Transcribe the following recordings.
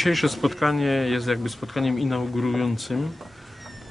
Dzisiejsze spotkanie jest jakby spotkaniem inaugurującym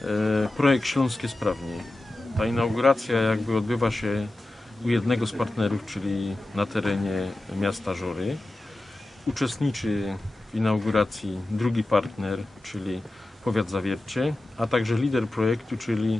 e, projekt Śląskie Sprawniej. Ta inauguracja jakby odbywa się u jednego z partnerów, czyli na terenie miasta Żory. Uczestniczy w inauguracji drugi partner, czyli powiat Zawiercie, a także lider projektu, czyli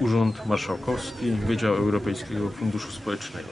Urząd Marszałkowski, Wydział Europejskiego Funduszu Społecznego.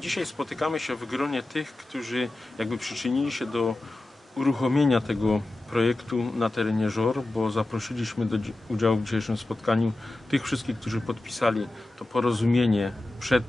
Dzisiaj spotykamy się w gronie tych, którzy jakby przyczynili się do uruchomienia tego projektu na terenie Żor, bo zaprosiliśmy do dzi- udziału w dzisiejszym spotkaniu tych wszystkich, którzy podpisali to porozumienie przed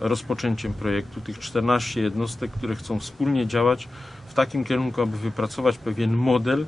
rozpoczęciem projektu, tych 14 jednostek, które chcą wspólnie działać w takim kierunku, aby wypracować pewien model, e,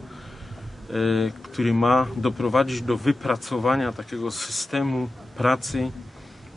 który ma doprowadzić do wypracowania takiego systemu pracy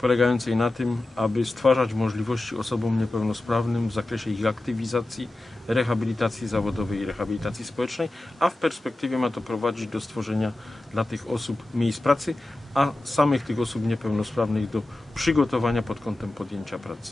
polegającej na tym, aby stwarzać możliwości osobom niepełnosprawnym w zakresie ich aktywizacji, rehabilitacji zawodowej i rehabilitacji społecznej, a w perspektywie ma to prowadzić do stworzenia dla tych osób miejsc pracy, a samych tych osób niepełnosprawnych do przygotowania pod kątem podjęcia pracy.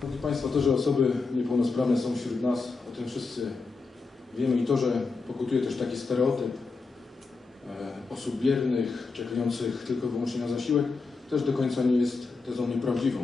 Szanowni Państwo, to, że osoby niepełnosprawne są wśród nas, o tym wszyscy wiemy i to, że pokutuje też taki stereotyp e, osób biernych, czekających tylko wyłącznie na zasiłek, też do końca nie jest tezą nieprawdziwą.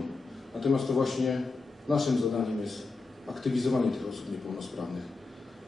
Natomiast to właśnie naszym zadaniem jest aktywizowanie tych osób niepełnosprawnych.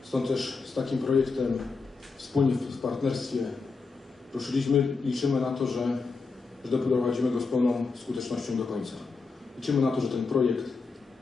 Stąd też z takim projektem wspólnie w partnerstwie ruszyliśmy. Liczymy na to, że, że doprowadzimy go z pełną skutecznością do końca. Liczymy na to, że ten projekt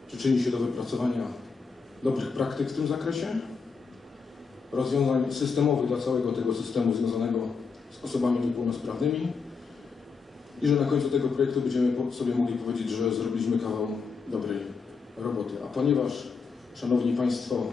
przyczyni się do wypracowania dobrych praktyk w tym zakresie, rozwiązań systemowych dla całego tego systemu związanego z osobami niepełnosprawnymi i że na końcu tego projektu będziemy sobie mogli powiedzieć, że zrobiliśmy kawał dobrej roboty. A ponieważ, Szanowni Państwo,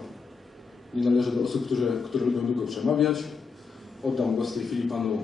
nie należę do osób, które, które lubią długo przemawiać, oddam głos w tej chwili Panu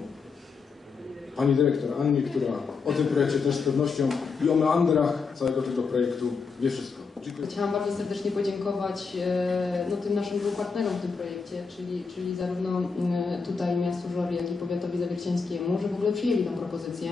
Pani Dyrektor Annie, która o tym projekcie też z pewnością i o meandrach całego tego projektu wie wszystko. Dziękuję. Chciałam bardzo serdecznie podziękować e, no, tym naszym dwóm partnerom w tym projekcie, czyli, czyli zarówno m, tutaj miastu Żory, jak i powiatowi zawierciańskiemu, że w ogóle przyjęli tę propozycję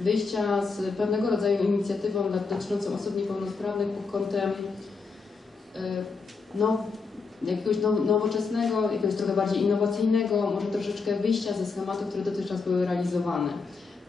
wyjścia z pewnego rodzaju inicjatywą dotyczącą osób niepełnosprawnych pod kątem e, no, jakiegoś now- nowoczesnego, jakiegoś trochę bardziej innowacyjnego, może troszeczkę wyjścia ze schematów, które dotychczas były realizowane.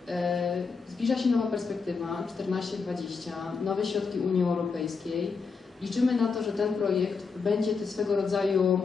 E, Zbliża się nowa perspektywa 14-20, nowe środki Unii Europejskiej. Liczymy na to, że ten projekt będzie swego rodzaju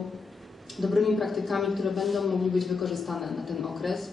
dobrymi praktykami, które będą mogły być wykorzystane na ten okres,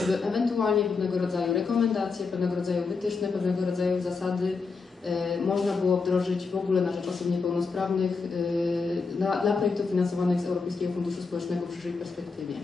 żeby ewentualnie pewnego rodzaju rekomendacje, pewnego rodzaju wytyczne, pewnego rodzaju zasady e, można było wdrożyć w ogóle na rzecz osób niepełnosprawnych e, dla, dla projektów finansowanych z Europejskiego Funduszu Społecznego w przyszłej perspektywie.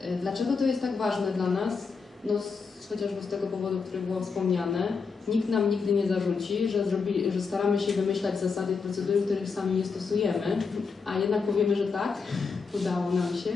E, Dlaczego to jest tak ważne dla nas? No, chociażby z tego powodu, który było wspomniane, nikt nam nigdy nie zarzuci, że, zrobili, że staramy się wymyślać zasady i procedury, których sami nie stosujemy, a jednak powiemy, że tak, udało nam się,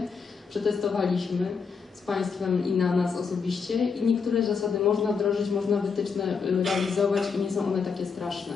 przetestowaliśmy z Państwem i na nas osobiście i niektóre zasady można wdrożyć, można wytyczne y, realizować i nie są one takie straszne.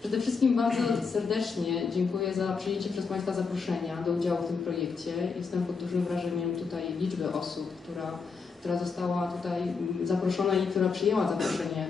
Przede wszystkim bardzo serdecznie dziękuję za przyjęcie przez Państwa zaproszenia do udziału w tym projekcie. Jestem pod dużym wrażeniem tutaj liczby osób, która, która została tutaj mm, zaproszona i która przyjęła zaproszenie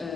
e,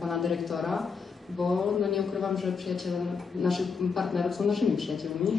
Pana Dyrektora, bo no nie ukrywam, że przyjaciele naszych partnerów są naszymi przyjaciółmi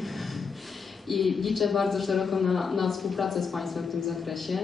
i liczę bardzo szeroko na, na współpracę z Państwem w tym zakresie.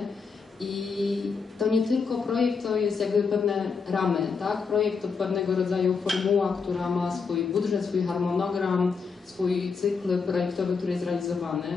I to nie tylko projekt, to jest jakby pewne ramy, tak? Projekt to pewnego rodzaju formuła, która ma swój budżet, swój harmonogram, swój cykl projektowy, który jest realizowany,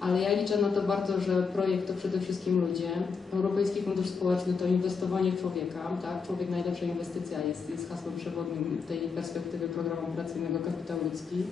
ale ja liczę na to bardzo, że projekt to przede wszystkim ludzie. Europejski Fundusz Społeczny to inwestowanie w człowieka, tak? Człowiek najlepsza inwestycja jest, jest hasłem przewodnim tej perspektywy programu operacyjnego Kapitał Ludzki.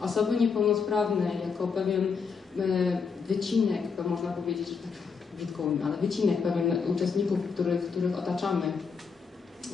Osoby niepełnosprawne jako pewien e, wycinek, można powiedzieć, że tak brzydko ujmę, ale wycinek pewien uczestników, których, których otaczamy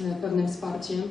e, pewnym wsparciem.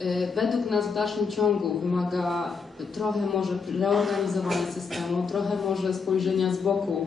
E, Według nas w dalszym ciągu wymaga trochę może reorganizowania systemu, trochę może spojrzenia z boku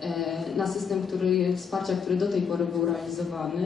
e, na system który, wsparcia, który do tej pory był realizowany.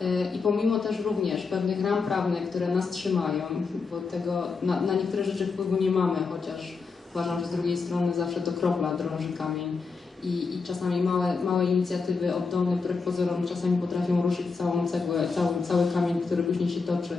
E, I pomimo też również pewnych ram prawnych, które nas trzymają, bo tego na, na niektóre rzeczy wpływu nie mamy, chociaż uważam, że z drugiej strony zawsze to kropla drąży kamień i, i czasami małe, małe inicjatywy oddolne, wbrew pozorom, czasami potrafią ruszyć całą cegłę, cały, cały kamień, który później się toczy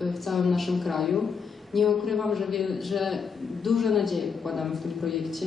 w całym naszym kraju. Nie ukrywam, że, wie, że duże nadzieje pokładamy w tym projekcie.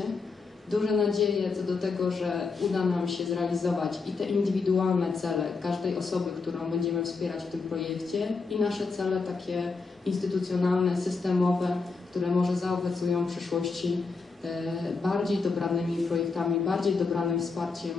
duże nadzieje co do tego, że uda nam się zrealizować i te indywidualne cele każdej osoby, którą będziemy wspierać w tym projekcie i nasze cele takie instytucjonalne, systemowe, które może zaowocują w przyszłości e, bardziej dobranymi projektami, bardziej dobranym wsparciem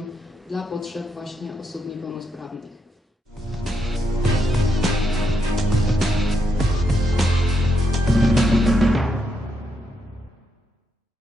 dla potrzeb właśnie osób niepełnosprawnych.